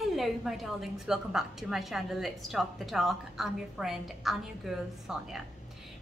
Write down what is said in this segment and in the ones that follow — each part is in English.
Hello my darlings, welcome back to my channel Let's Talk the Talk. I'm your friend and your girl Soniya.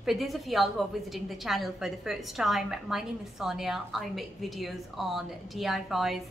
For those of y'all who are visiting the channel for the first time, my name is Soniya. I make videos on DIYs,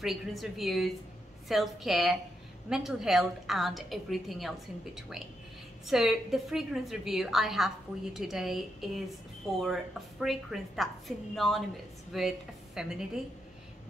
fragrance reviews, self-care, mental health and everything else in between. So the fragrance review I have for you today is for a fragrance that's synonymous with femininity,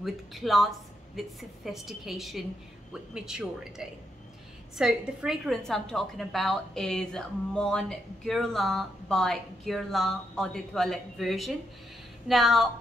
with class, with sophistication, with maturity. So the fragrance I'm talking about is Mon Guerlain by Guerlain Eau de Toilette version. Now,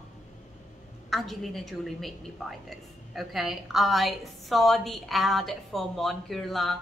Angelina Jolie made me buy this, okay? I saw the ad for Mon Guerlain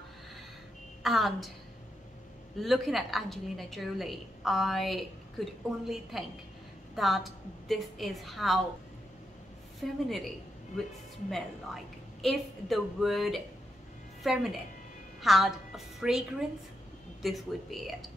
and looking at Angelina Jolie, I could only think that this is how femininity would smell like if the word feminine had a fragrance, this would be it.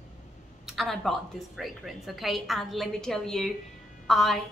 And I bought this fragrance, okay? And let me tell you, I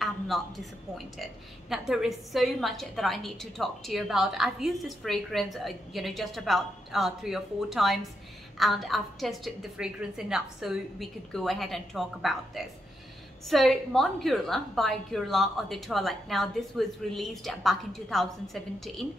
am not disappointed. Now, there is so much that I need to talk to you about. I've used this fragrance, uh, you know, just about uh, three or four times, and I've tested the fragrance enough so we could go ahead and talk about this. So Mon Guerlain by de Toilette. Now this was released back in 2017.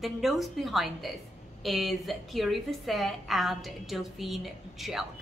The nose behind this is Thierry Wasser and Delphine Jelk.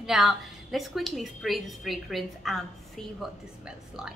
Now let's quickly spray this fragrance and see what this smells like.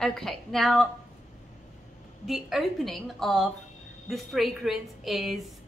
Okay, now the opening of this fragrance is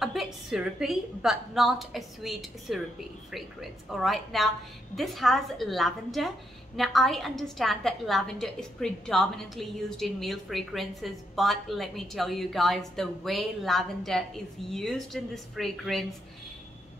a bit syrupy but not a sweet syrupy fragrance. All right now this has lavender. Now I understand that lavender is predominantly used in male fragrances but let me tell you guys the way lavender is used in this fragrance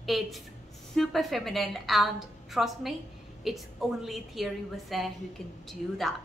it's super feminine and trust me it's only Thierry Wasser who can do that.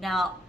Now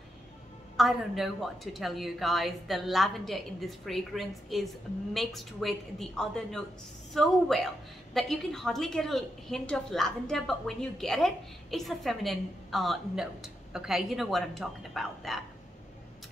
I don't know what to tell you guys. The lavender in this fragrance is mixed with the other notes so well that you can hardly get a hint of lavender, but when you get it, it's a feminine uh, note. Okay, you know what I'm talking about there.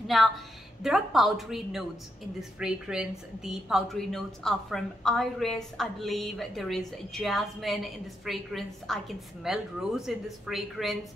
Now, there are powdery notes in this fragrance. The powdery notes are from iris, I believe. There is jasmine in this fragrance. I can smell rose in this fragrance.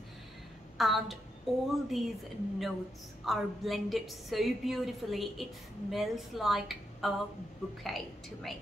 And all these notes are blended so beautifully it smells like a bouquet to me.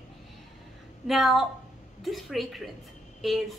Now this fragrance is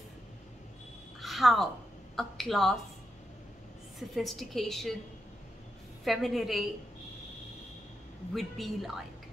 how a class sophistication femininity would be like.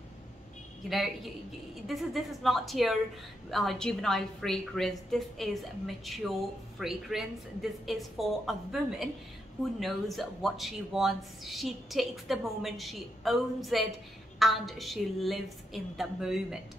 You know you, you, this is this is not your uh, juvenile fragrance. This is mature fragrance. This is for a woman who knows what she wants. She takes the moment, she owns it, and she lives in the moment.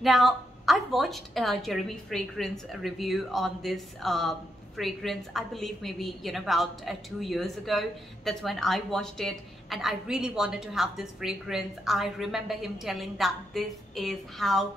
Now, I've watched uh, Jeremy Fragrance review on this um, fragrance, I believe maybe, you know, about uh, two years ago. That's when I watched it and I really wanted to have this fragrance. I remember him telling that this is how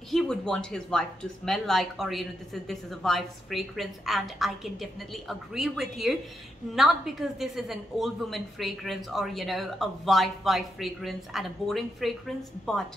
he would want his wife to smell like or you know this is this is a wife's fragrance and i can definitely agree with you. Not because this is an old woman fragrance or you know a wife wife fragrance and a boring fragrance but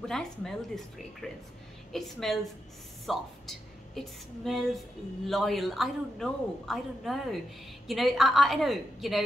when i smell this fragrance it smells soft it smells loyal. I don't know. I don't know. You know i, I know you know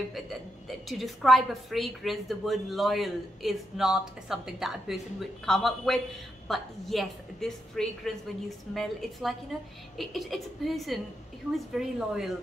to describe a fragrance the word loyal is not something that a person would come up with. But yes this fragrance when you smell it's like you know it, it, it's a person who is very loyal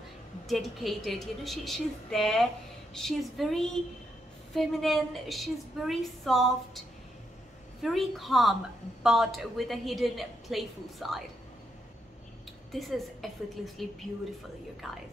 dedicated. You know she, she's there. She's very feminine. She's very soft very calm but with a hidden playful side this is effortlessly beautiful you guys.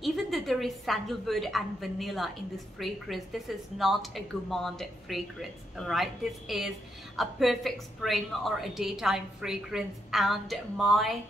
Even though there is sandalwood and vanilla in this fragrance this is not a gourmand fragrance all right this is a perfect spring or a daytime fragrance and my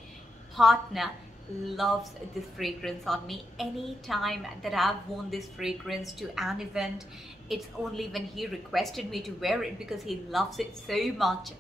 partner loves this fragrance on me. Anytime that I've worn this fragrance to an event it's only when he requested me to wear it because he loves it so much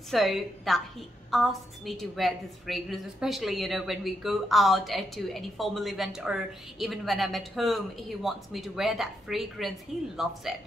so that he asks me to wear this fragrance especially you know when we go out to any formal event or even when i'm at home he wants me to wear that fragrance. He loves it.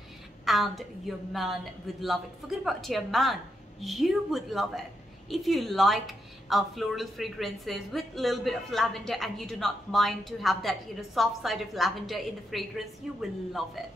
And your man would love it. Forget about your man. You would love it. If you like uh, floral fragrances with a little bit of lavender and you do not mind to have that you know soft side of lavender in the fragrance you will love it.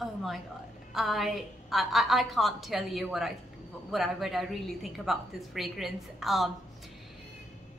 Oh my god. I I, I can't tell you what I what I what I really think about this fragrance. Um,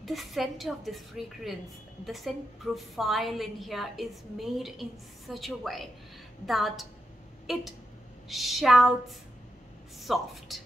the scent of this fragrance, the scent profile in here is made in such a way that it shouts soft.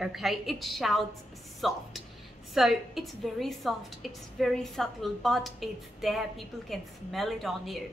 Okay, it shouts soft. So it's very soft, it's very subtle, but it's there. People can smell it on you.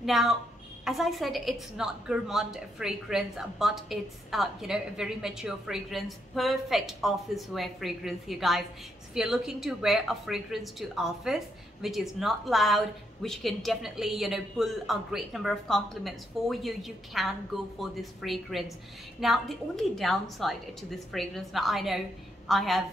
Now, as I said, it's not gourmand fragrance, but it's, uh, you know, a very mature fragrance, perfect office wear fragrance, you guys. So if you're looking to wear a fragrance to office, which is not loud, which can definitely, you know, pull a great number of compliments for you, you can go for this fragrance. Now, the only downside to this fragrance, now I know I have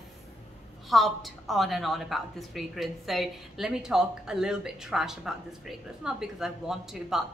harped on and on about this fragrance. So let me talk a little bit trash about this fragrance, not because I want to, but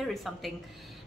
there is something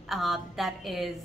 uh, that is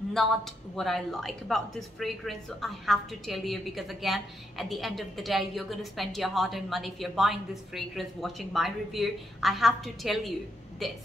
not what I like about this fragrance. So I have to tell you because again at the end of the day you're going to spend your hard-earned money if you're buying this fragrance watching my review. I have to tell you this.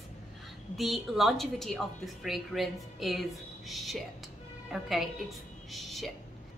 The longevity of this fragrance is shit okay? It's shit.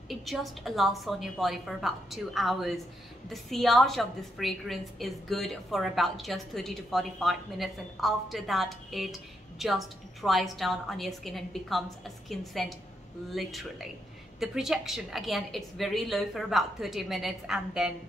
It just lasts on your body for about two hours the sillage of this fragrance is good for about just 30 to 45 minutes and after that it just dries down on your skin and becomes a skin scent literally. The projection again it's very low for about 30 minutes and then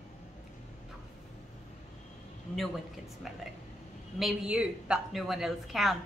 no one can smell it. Maybe you but no one else can.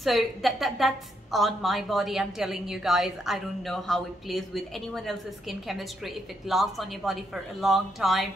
So that, that that's on my body i'm telling you guys. I don't know how it plays with anyone else's skin chemistry. If it lasts on your body for a long time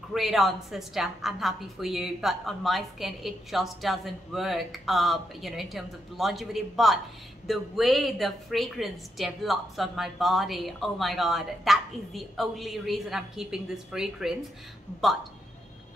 great on sister. I'm happy for you. But on my skin it just doesn't work uh, you know in terms of longevity. But the way the fragrance develops on my body oh my god that is the only reason i'm keeping this fragrance. But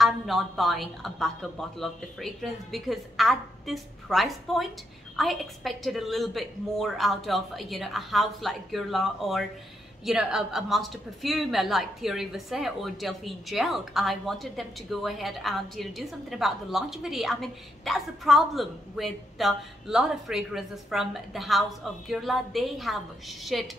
i'm not buying a backup bottle of the fragrance because at this price point I expected a little bit more out of, you know, a house like Guerlain or, you know, a, a master perfumer like Thierry Versailles or Delphine Jelk. I wanted them to go ahead and, you know, do something about the longevity. I mean, that's the problem with a lot of fragrances from the house of Guerlain. They have shit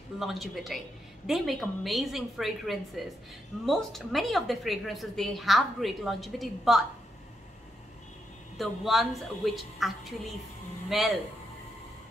longevity they make amazing fragrances. Most many of the fragrances they have great longevity but the ones which actually smell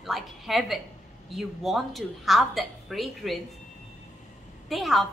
like heaven you want to have that fragrance they have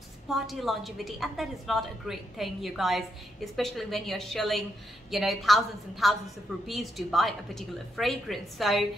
spotty longevity and that is not a great thing you guys especially when you're shelling you know thousands and thousands of rupees to buy a particular fragrance. So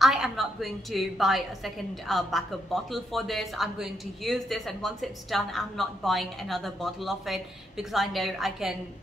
I am not going to buy a second uh, backup bottle for this. I'm going to use this and once it's done, I'm not buying another bottle of it because I know I can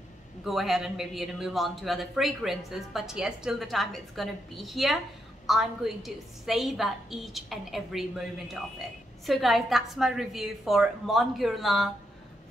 go ahead and maybe you know move on to other fragrances. But yes till the time it's going to be here I'm going to savor each and every moment of it. So guys that's my review for Mon Guerlain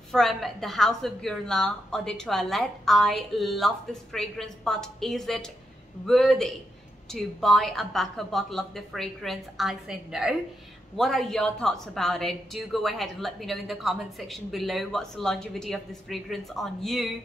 from the House of Guerlain Eau de Toilette. I love this fragrance but is it worthy to buy a backup bottle of the fragrance? I said no. What are your thoughts about it? Do go ahead and let me know in the comment section below what's the longevity of this fragrance on you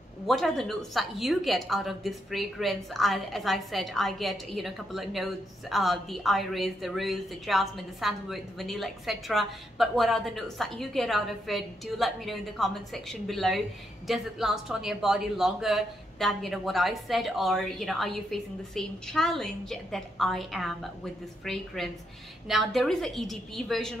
what are the notes that you get out of this fragrance? I, as i said i get you know a couple of notes uh, the iris the rose the jasmine the sandalwood the vanilla etc but what are the notes that you get out of it? Do let me know in the comment section below. Does it last on your body longer than you know what i said? Or you know are you facing the same challenge that i am with this fragrance? Now there is a edp version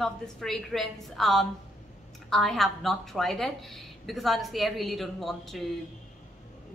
of this fragrance. Um, i have not tried it because honestly i really don't want to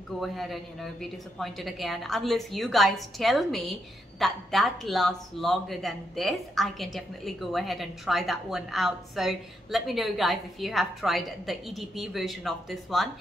go ahead and you know be disappointed again unless you guys tell me that that lasts longer than this i can definitely go ahead and try that one out so let me know guys if you have tried the edp version of this one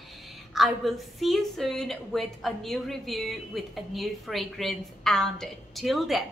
i will see you soon with a new review with a new fragrance and till then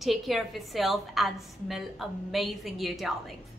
take care of yourself and smell amazing you darlings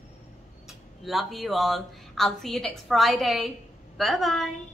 Love you all. I'll see you next Friday. Bye bye.